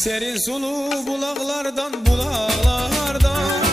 Serin sulu bulaklardan bulaklardan.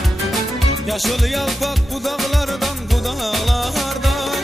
Yaşıl yalpak budaklardan budaklardan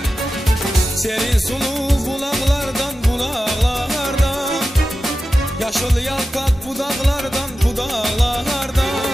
Serin sulu bulaklardan bulaklardan. Yaşıl yalpak budaklardan budaklardan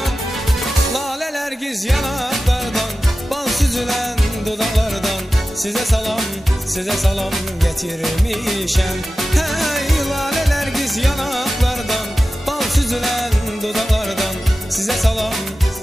Laleler giz yanaklardan Bal süzülen dudaklardan. Size salam, size salam getirmişem. Hey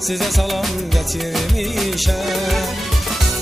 size salam getirmişem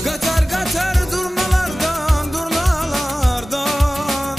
Katar katar durmalardan, durmalardan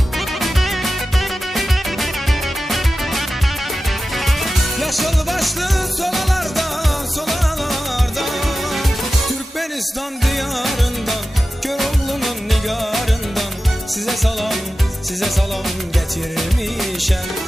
Yaşıl başlı solalardan, solalardan. Türkmenistan diyarından, Köroğlu'nun nigarından. Size salam, size salam getirmişem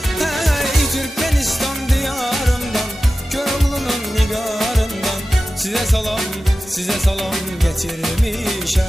Size salam, size salam getirmişem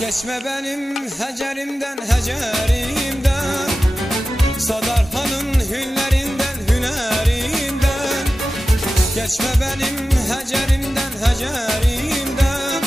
Geçme benim hecerimden hecerimden hecerimden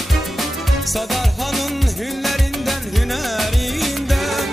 Sadarhan'ın hünlerinden hünerinden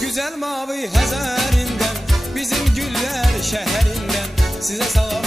Güzel mavi hezerinden Bizim güller şehrinden Size salam,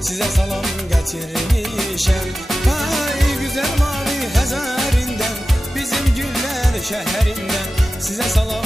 size salam getirmişem. Vay güzel mavi hezerinden Bizim güller şehrinden Size salam,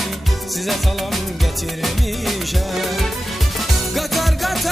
size salam getirmişem. Katar katar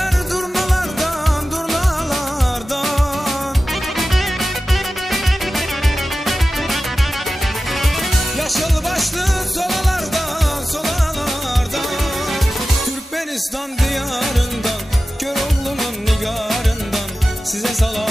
Türkmenistan diyarından, Köroğlu'nun nigarından. Size salam,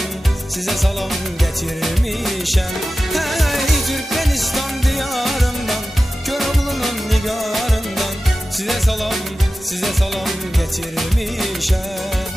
size salam getirmişem. Hey Türkmenistan diyarından, Köroğlu'nun nigarından. Size salam, size salam getirmişem.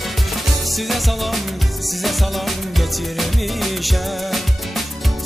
Size salam, size salam getirmişem.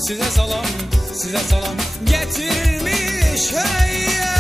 Size salam, size salam getirmiş hey